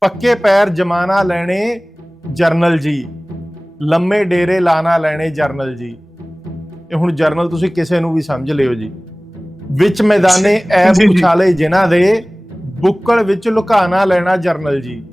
ਪੱਕੇ ਪੈਰ ਜਮਾਨਾ ਲੈਣੇ ਜਰਨਲ ਜੀ ਲੰਮੇ ਡੇਰੇ ਲਾਣਾ ਲੈਣੇ ਜਰਨਲ ਜੀ। ਇਹ ਹੁਣ ਜਰਨਲ ਤੁਸੀਂ ਕਿਸੇ ਨੂੰ ਵੀ ਸਮਝ ਲਿਓ ਜੀ। ਵਿੱਚ ਮੈਦਾਨੇ ਐਬ। ਉਛਾਲੇ ਜਿਨ੍ਹਾਂ ਦੇ ਬੁੱਕਲ ਵਿੱਚ ਲੁਕਾਣਾ ਲੈਣਾ ਜਰਨਲ ਜੀ।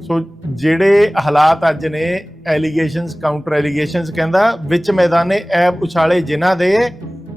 ਸੋ ਜਿਹੜੇ ਹਾਲਾਤ ਅੱਜ ਨੇ ਐਲੀਗੇਸ਼ਨਸ ਕਾਊਂਟਰ ਐਲੀਗੇਸ਼ਨਸ ਕਹਿੰਦਾ ਵਿੱਚ ਮੈਦਾਨੇ ਐਬ ਉਛਾਲੇ ਜਿਨ੍ਹਾਂ ਦੇ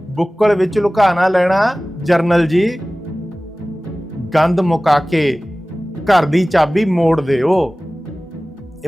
ਬੁੱਕਲ ਵਿੱਚ ਲੁਕਾਣਾ ਲੈਣਾ ਜਰਨਲ ਜੀ। ਗੰਦ ਮੁਕਾ ਕੇ ਘਰ ਦੀ ਚਾਬੀ ਮੋੜ ਦਿਓ।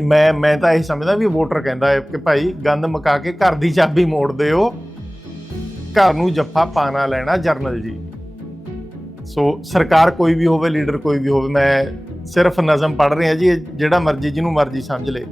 ਮੈਂ ਮੈਂ ਤਾਂ ਇਹ ਸਮਝਦਾ ਵੀ ਵੋਟਰ ਕਹਿੰਦਾ ਹੈ ਕਿ ਭਾਈ ਗੰਦ ਮੁਕਾ ਕੇ ਘਰ ਦੀ ਚਾਬੀ ਮੋੜ ਦਿਓ। ਘਰ ਨੂੰ ਜੱਫਾ ਪਾਣਾ ਲੈਣਾ ਜਰਨਲ ਜੀ। ਸੋ ਸਰਕਾਰ ਕੋਈ ਵੀ ਹੋਵੇ, ਲੀਡਰ ਕੋਈ ਵੀ ਹੋਵੇ, ਮੈਂ ਸਿਰਫ ਨਜ਼ਮ ਪੜ ਰਿਹਾ ਜੀ ਜਿਹੜਾ ਮਰਜ਼ੀ, ਜਿਹਨੂੰ ਮਰਜ਼ੀ ਸਮਝ ਲੇ।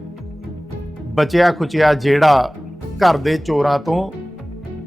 ਬਚਿਆ ਖੁਚਿਆ ਜਿਹੜਾ ਘਰ ਦੇ ਚੋਰਾਂ ਤੋਂ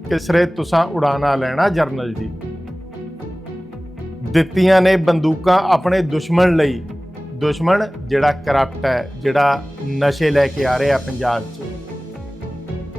ਕਿਸਰੇ ਤੁਸਾਂ ਉਡਾਣਾ ਲੈਣਾ ਜਰਨਲ ਜੀ। ਦਿੱਤੀਆਂ ਨੇ ਬੰਦੂਕਾਂ ਆਪਣੇ ਦੁਸ਼ਮਣ ਲਈ। ਦੁਸ਼ਮਣ ਜਿਹੜਾ ਕਰਪਟ ਹੈ, ਜਿਹੜਾ ਨਸ਼ੇ ਲੈ ਕੇ ਆ ਰਿਹਾ ਪੰਜਾਬ 'ਚ।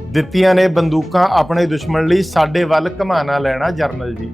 ਦਿੱਤੀਆਂ ਨੇ ਬੰਦੂਕਾਂ ਆਪਣੇ ਦੁਸ਼ਮਣ ਲਈ, ਸਾਡੇ ਵੱਲ ਘਮਾਣਾ ਲੈਣਾ ਜਰਨਲ ਜੀ।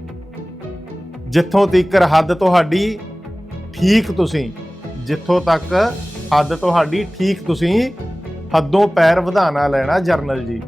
ਜਿੱਥੋਂ ਤੱਕ ਹੱਦ ਤੁਹਾਡੀ ਠੀਕ ਤੁਸੀਂ, ਜਿੱਥੋਂ ਤੱਕ ਹੱਦ ਤੁਹਾਡੀ ਠੀਕ ਤੁਸੀਂ, ਹੱਦੋਂ ਪੈਰ ਵਧਾਣਾ ਲੈਣਾ ਜਰਨਲ ਜੀ।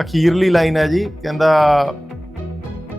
ਅਖੀਰਲੀ ਲਾਈਨ ਹੈ ਜੀ, ਕਹਿੰਦਾ,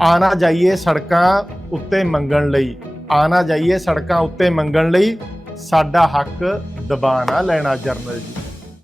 ਆਣਾ ਜਾਈਏ ਸੜਕਾਂ ਉੱਤੇ ਮੰਗਣ ਲਈ। ਆਣਾ ਜਾਈਏ ਸੜਕਾਂ ਉੱਤੇ ਮੰਗਣ ਲਈ। ਸਾਡਾ ਹੱਕ ਦਬਾਣਾ ਲੈਣਾ ਜਰਨਲ ਜੀ।